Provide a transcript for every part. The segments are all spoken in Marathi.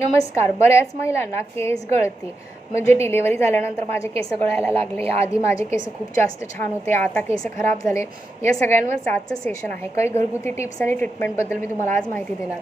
नमस्कार. बऱ्याच महिलांना केस गळती. म्हणजे डिलिव्हरी झाल्यानंतर माझे केस गळायला लागले. आधी माझे केस खूप जास्त छान होते. आता केस खराब झाले. या सगळ्यांवरच आजचं सेशन आहे. काही घरगुती टिप्स आणि ट्रीटमेंटबद्दल मी तुम्हाला आज माहिती देणार.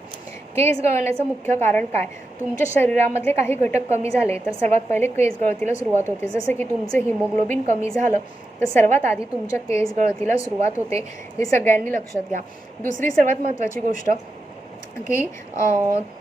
केस गळण्याचं मुख्य कारण काय? तुमच्या शरीरामधले काही घटक कमी झाले तर सर्वात पहिले केस गळतीला सुरुवात होते. जसं की तुमचं हिमोग्लोबिन कमी झालं तर सर्वात आधी तुमच्या केस गळतीला सुरुवात होते. हे सगळ्यांनी लक्षात घ्या. दुसरी सर्वात महत्त्वाची गोष्ट की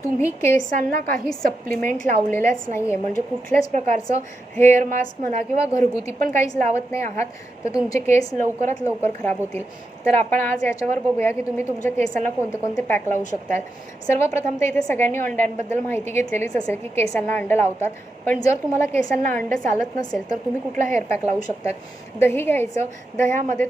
तुम्ही केसांना काही सप्लिमेंट लावलेल्याच नाही आहे म्हणजे कुठल्याच प्रकारचं हेअर मास्क म्हणा किंवा घरगुती पण काहीच लावत नाही आहात तर तुमचे केस लवकरात लवकर खराब होतील. तर आपण आज याच्यावर बघूया की तुम्ही तुमच्या केसांना कोणते कोणते पॅक लावू शकतात सर्वप्रथम तर इथे सगळ्यांनी अंड्यांबद्दल माहिती घेतलेलीच असेल की केसांना अंडं लावतात. पण जर तुम्हाला केसांना अंडं चालत नसेल तर तुम्ही कुठला हेअर पॅक लावू शकतात दही घ्यायचं. दह्यामध्ये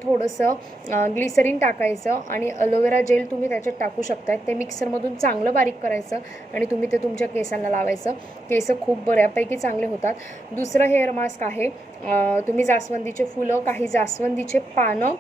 थोडंसं ग्लिसरीन टाकायचं आणि अलोवेरा जेल तुम्ही त्याच्यात टाकू शकतात ते त्याच्यामधून चांगलं बारीक करायचं आणि तुम्ही ते तुमच्या केसांना लावायचं. केस खूप बऱ्यापैकी चांगले होतात. दुसरं हेअर मास्क आहे. तुम्ही जास्वंदीचे फुलं काही जास्वंदीचे पानं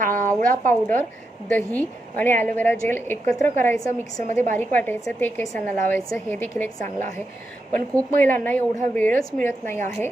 आवळा पावडर दही आणि ॲलोवेरा जेल एकत्र करायचं मिक्सरमध्ये बारीक वाटायचं ते केसांना लावायचं. हे देखील एक चांगलं आहे. पण खूप महिलांना एवढा वेळच मिळत नाही आहे.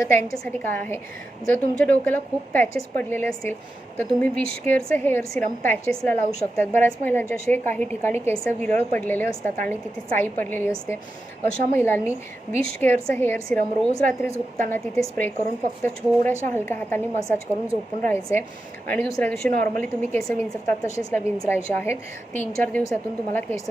तर त्यांच्यासाठी काय आहे? जर तुमच्या डोक्याला खूप पॅचेस पडलेले असतील तर तुम्ही विश केअरचं हेअर सिरम पॅचेसला लावू शकतात. बऱ्याच महिलांचे असे काही ठिकाणी केस विरळ पडलेले असतात आणि तिथे चाई पडलेली असते. अशा महिलांनी विश केअरचं हेअर सिरम रोज रात्री झोपताना तिथे स्प्रे करून फक्त थोड्याशा हलक्या हाताने मसाज करून झोपून राहायचं. आहे आणि दुसऱ्या दिवशी नॉर्मली तुम्ही केस विंचरतात तसेच विंचरायचे आहेत. तीन चार दिवसातून तुम्हाला केस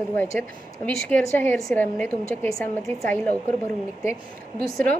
धुवायचे आहेत विश केअरच्या हेअर सिरमने तुमच्या केसांमधली चाई लवकर भरून निघते. दुसरं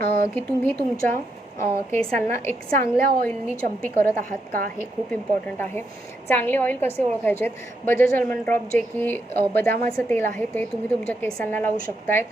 की तुम्ही तुमच्या केसांना एक चांगल्या ऑइलनी चंपी करत आहात का? हे खूप इम्पॉर्टंट आहे. चांगले ऑइल कसे ओळखायचे बजाज अल्मंड ड्रॉप जे की बदामाचं तेल आहे ते तुम्ही तुमच्या केसांना लावू शकतायत.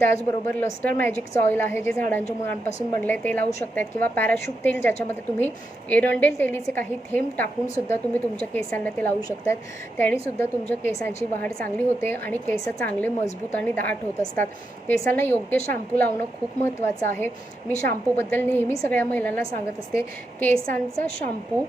त्याचबरोबर लस्टर मॅजिकचं ऑइल आहे जे झाडांच्या मुळांपासून बनलं आहे ते लावू शकतायत. किंवा पॅराशूट तेल ज्याच्यामध्ये तुम्ही एरंडेल तेलीचे काही थेंब टाकूनसुद्धा तुम्ही तुमच्या केसांना ते लावू शकतात त्यानेसुद्धा तुमच्या केसांची वाढ चांगली होते आणि केस चांगले मजबूत आणि दाट होत असतात. केसांना योग्य शॅम्पू लावणं खूप महत्त्वाचं आहे. मी शॅम्पूबद्दल नेहमी सगळ्या महिलांना सांगत असते केसांचा शॅम्पू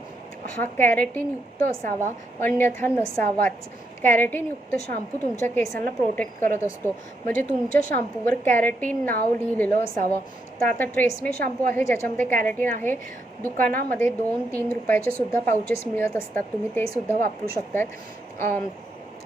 हा कॅरेटीनयुक्त असावा अन्यथा नसावाच. कॅरेटीनयुक्त शॅम्पू तुमच्या केसांना प्रोटेक्ट करत असतो. म्हणजे तुमच्या शॅम्पूवर कॅरेटीन नाव लिहिलेलं असावं. तर आता ट्रेसमे शॅम्पू आहे ज्याच्यामध्ये कॅरेटीन आहे. दुकानामध्ये दोन तीन रुपयाचे सुद्धा पाउचेस मिळत असतात. तुम्ही ते सुद्धा वापरू शकतात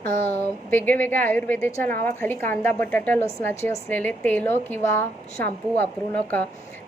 अम, वेगळ्या आयुर्वेदेच्या नावाखाली कांदा बटाटा लसणाचे असलेले तेल किंवा शॅम्पू वापरू नका.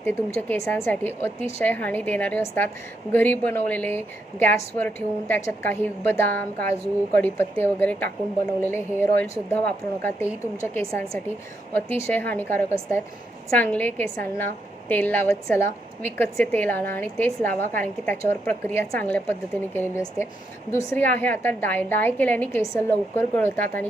ते तुमच्या केसांसाठी अतिशय हानी देणारे असतात. घरी बनवलेले गॅसवर ठेवून त्याच्यात काही बदाम काजू कढीपत्ते वगैरे टाकून बनवलेले हेअर ऑइलसुद्धा वापरू नका. तेही तुमच्या केसांसाठी अतिशय हानिकारक असतात. चांगले केसांना तेल लावत चला. विकतचे तेल आणा आणि तेच लावा कारण की त्याच्यावर प्रक्रिया चांगल्या पद्धतीने केलेली असते. दुसरी आहे आता डाय डाय केल्याने केस लवकर गळतात आणि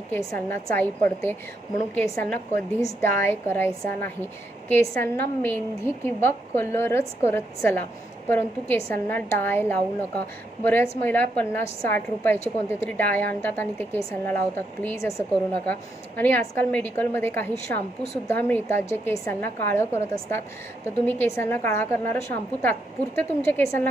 केसांना चाई पडते. म्हणून केसांना कधीच डाय करायचा नाही. केसांना मेहंदी किंवा कलरच करत चला. परंतु केसांना डाय लावू नका. बऱ्याच महिला पन्नास साठ रुपयाचे कोणते तरी डाय आणतात आणि ते केसांना लावतात. प्लीज असं करू नका. आणि आजकाल मेडिकलमध्ये काही शॅम्पूसुद्धा मिळतात जे केसांना काळं करत असतात. तर तुम्ही केसांना काळा करणारा शॅम्पू तात्पुरते तुमच्या केसांना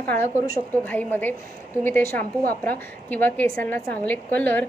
काळं करू शकतो घाईमध्ये. तुम्ही ते शॅम्पू वापरा किंवा केसांना चांगले कलर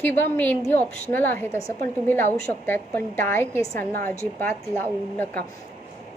किंवा मेहंदी ऑप्शनल आहे तसं पण तुम्ही लावू शकतात पण डाय केसांना अजिबात लावू नका.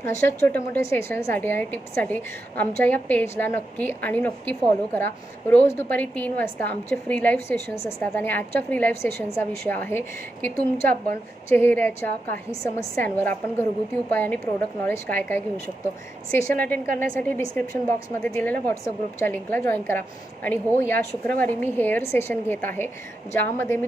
अशाच छोट्या मोठ्या सेशनसाठी आणि टिप्ससाठी आमच्या या पेजला नक्की आणि नक्की फॉलो करा. रोज दुपारी तीन वाजता आमचे फ्री लाईव्ह सेशन्स असतात आणि आजच्या फ्री लाईव्ह सेशनचा विषय आहे की तुमच्या पण चेहऱ्याच्या काही समस्यांवर आपण घरगुती उपाय आणि प्रोडक्ट नॉलेज काय काय घेऊ शकतो. सेशन अटेंड करण्यासाठी डिस्क्रिप्शन बॉक्समध्ये दिलेल्या व्हॉट्सअप ग्रुपच्या लिंकला जॉईन करा. आणि हो या शुक्रवारी मी हेअर सेशन घेत आहे ज्यामध्ये मी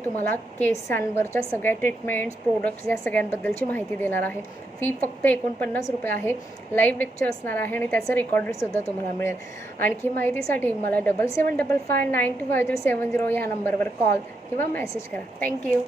तुम्हाला केसांवरच्या सगळ्या ट्रीटमेंट्स प्रोडक्ट्स या सगळ्यांबद्दलची माहिती देणार आहे. फी फक्त एकोणपन्नास रुपये रुपये आहे. लाईव्ह लेक्चर असणार आहे आणि त्याचं रेकॉर्डरसुद्धा तुम्हाला मिळेल. आणखी माहितीसाठी मला double seven double five nine two five three seven zero या नंबरवर कॉल किंवा मेसेज करा. थँक्यू